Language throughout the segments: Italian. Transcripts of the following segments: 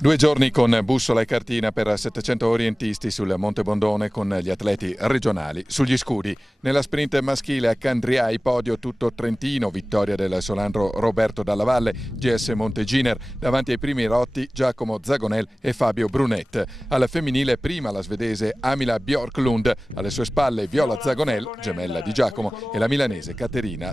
Due giorni con bussola e cartina per 700 orientisti sul Monte Bondone con gli atleti regionali sugli scudi. Nella sprint maschile a Candriai podio tutto Trentino, vittoria del Solandro Roberto Dalla Valle, GS Monteginer, davanti ai primi rotti Giacomo Zagonel e Fabio Brunet. Alla femminile prima la svedese Amila Bjorklund, alle sue spalle Viola Zagonel, gemella di Giacomo, e la milanese Caterina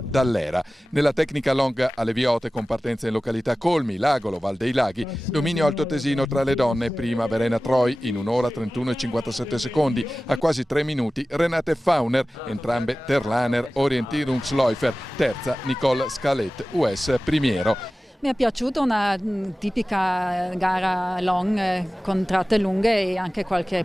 Dallera. Nella tecnica long alle Viote con partenza in località Colmi, Lagolo, Val dei Laghi, dominio alto Tesino tra le donne, prima Verena Troi in un'ora 31 e 57 secondi, a quasi tre minuti Renate Fauner, entrambe Terlaner Orientierungsläufer, terza Nicole Scalet US Primiero. Mi è piaciuta una mm, tipica gara long eh, con tratte lunghe e anche qualche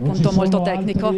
punto molto tecnico.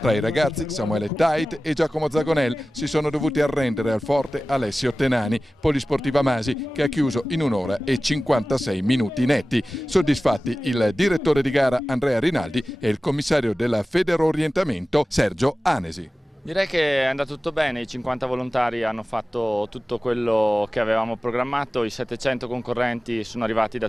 Tra i ragazzi Samuele Tait e Giacomo Zagonel si sono dovuti arrendere al forte Alessio Tenani, polisportiva Masi, che ha chiuso in un'ora e 56 minuti netti. Soddisfatti il direttore di gara Andrea Rinaldi e il commissario della Federorientamento Sergio Anesi. Direi che è andato tutto bene, i 50 volontari hanno fatto tutto quello che avevamo programmato, i 700 concorrenti sono arrivati da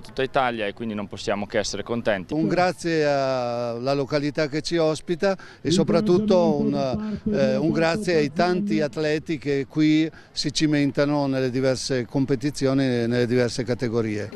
tutta Italia e quindi non possiamo che essere contenti. Un grazie alla località che ci ospita e soprattutto un, eh, un grazie ai tanti atleti che qui si cimentano nelle diverse competizioni e nelle diverse categorie.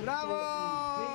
Bravo!